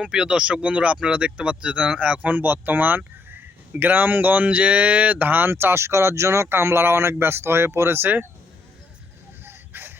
আলাইকুম। প্রিয় দর্শক বন্ধুরা, আপনারা দেখতে পাচ্ছেন এখন বর্তমান গ্রামগঞ্জে ধান চাষ করার জন্য কামলারা অনেক ব্যস্ত হয়ে পড়েছে।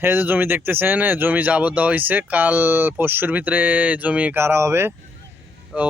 এই যে জমি দেখতেছেন জমি জাবর দেওয়া হয়েছে। কাল পরশুর ভিতরে জমি গাড়া হবে।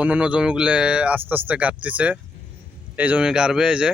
অন্য অন্য জমিগুলো আস্তে আস্তে গাড়তেছে। এই জমি গাড়বে, এই যে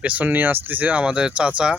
পেছন নিয়ে আসতেছে আমাদের চাচা।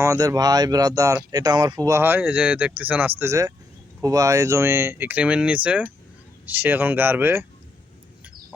আমাদের ভাই ব্রাদার এটা আমার ফুবা হয়, এই যে দেখতেছেন, আসতেছে। ফুবা এই জমি এগ্রিমেন্ট নিছে সে এখন গাড়বে।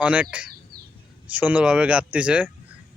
অনেক সুন্দরভাবে গাড়তেছে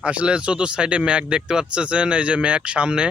আসলে চতুর্থ সাইডে ম্যাক দেখতে পাচ্ছেন, এই যে ম্যাক সামনে,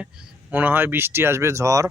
মনে হয় বৃষ্টি আসবে, ঝড়।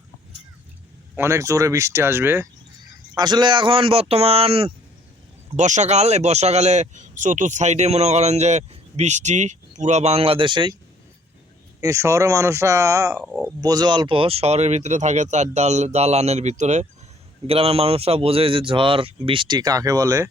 অনেক জোরে বৃষ্টি আসবে। আসলে এখন বর্তমান বর্ষাকাল, এই বর্ষাকালে চতুর্থ সাইডে মনে করেন যে বৃষ্টি পুরো বাংলাদেশেই। এই শহরের মানুষরা বোঝে অল্প, শহরের ভিতরে থাকে চার ডাল দালানের ভিতরে। গ্রামের মানুষরা বোঝে যে ঝড়, বৃষ্টি কাকে বলে।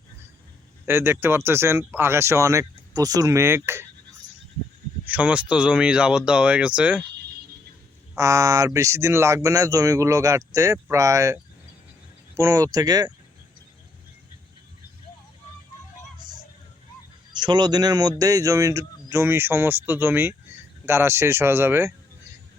এই দেখতে পারতেছেন, আকাশে অনেক প্রচুর মেঘ, সমস্ত জমি জাবদ্ধ হয়ে গেছে। আর বেশি দিন লাগবে না জমিগুলো কাটতে, প্রায় পনেরো থেকে ষোলো দিনের মধ্যেই জমি জমি, সমস্ত জমি গাড়া শেষ হয়ে যাবে।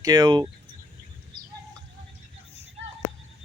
কেউ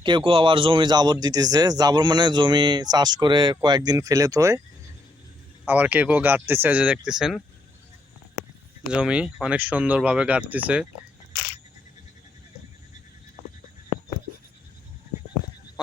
কেউ কেউ আবার জমি জাবর দিতেছে। জাবর মানে জমি চাষ করে কয়েকদিন ফেলে থয়। আবার কেউ কেউ গাড়তেছে যে দেখতেছেন। জমি অনেক সুন্দরভাবে গাড়তেছে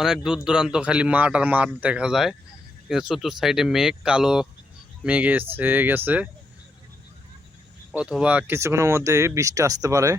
অনেক দূর দূরান্ত খালি মাঠ আর মাঠ দেখা যায়। কিন্তু চতুর্থ সাইডে মেঘ, কালো মেঘ এসে গেছে। অথবা কিছুক্ষণের মধ্যে বৃষ্টি আসতে পারে।